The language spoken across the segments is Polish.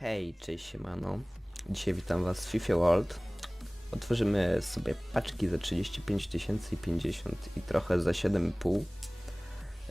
Hej, cześć siemano. Dzisiaj witam was w FIFA World. Otworzymy sobie paczki za 35 tysięcy i 50 i trochę za 7,5.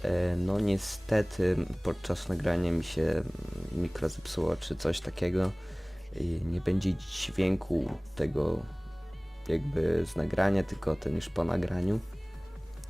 E, No niestety podczas nagrania mi się mikro zepsuło czy coś takiego. Nie będzie dźwięku tego jakby z nagrania, tylko ten już po nagraniu.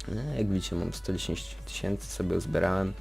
E, Jak widzicie mam 110 tysięcy sobie uzbierałem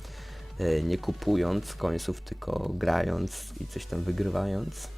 nie kupując końców, tylko grając i coś tam wygrywając,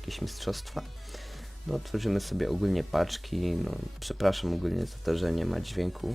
jakieś mistrzostwa. No otworzymy sobie ogólnie paczki, no przepraszam ogólnie za to, że nie ma dźwięku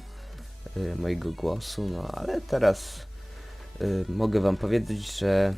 e, mojego głosu, no ale teraz e, mogę wam powiedzieć, że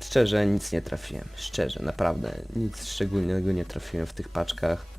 szczerze nic nie trafiłem, szczerze, naprawdę nic szczególnego nie trafiłem w tych paczkach.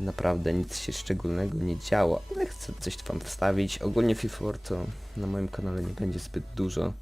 Naprawdę nic się szczególnego nie działo, ale chcę coś wam wstawić. Ogólnie FIFA to na moim kanale nie będzie zbyt dużo.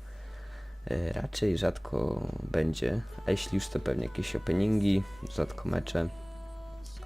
E, Raczej rzadko będzie, a jeśli już to pewnie jakieś openingi, rzadko mecze.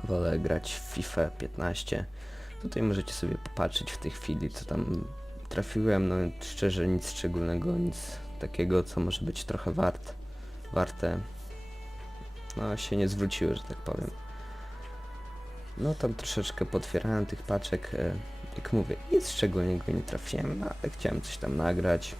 Wolę grać w FIFA 15. Tutaj możecie sobie popatrzeć w tej chwili, co tam trafiłem. No szczerze nic szczególnego, nic takiego, co może być trochę wart, warte. No się nie zwróciły, że tak powiem. No tam troszeczkę potwierałem tych paczek. e, Jak mówię, nic szczególnego nie trafiłem, no, ale chciałem coś tam nagrać.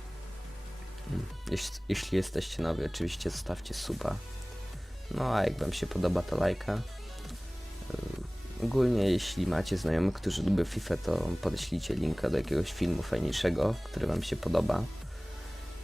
Jeśli, jeśli jesteście nowi, oczywiście zostawcie suba. No a jak wam się podoba, to lajka. Yy, Ogólnie jeśli macie znajomych, którzy lubią FIFA, to podeślijcie linka do jakiegoś filmu fajniejszego, który wam się podoba.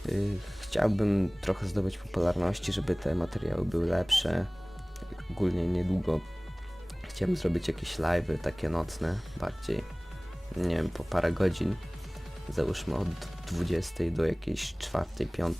Yy, Chciałbym trochę zdobyć popularności, żeby te materiały były lepsze. Ogólnie niedługo chciałbym zrobić jakieś live'y takie nocne, bardziej, nie wiem, po parę godzin. Załóżmy od 20 do jakiejś 4, 5.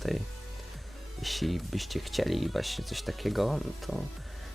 Jeśli byście chcieli właśnie coś takiego, no to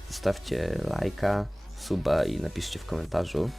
zostawcie lajka, suba i napiszcie w komentarzu.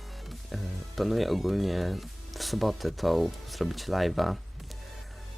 E, Planuję ogólnie w sobotę tą zrobić live'a,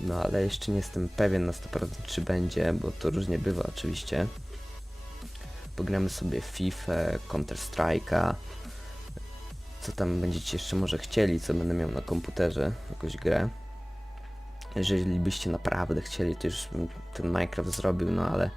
no ale jeszcze nie jestem pewien na 100% czy będzie, bo to różnie bywa oczywiście. Pogramy sobie FIFA, Counter Strike'a, co tam będziecie jeszcze może chcieli, co będę miał na komputerze, jakąś grę. Jeżeli byście naprawdę chcieli, to już ten Minecraft zrobił, no ale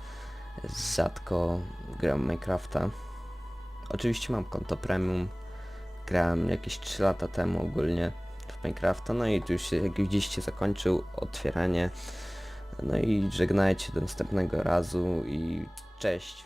rzadko gram Minecrafta. Oczywiście mam konto premium, grałem jakieś 3 lata temu ogólnie w Minecrafta, no i tu już się, jak widzieliście zakończył otwieranie. No i żegnajcie do następnego razu i cześć.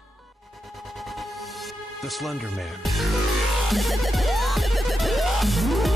The Slender Man. Whoa!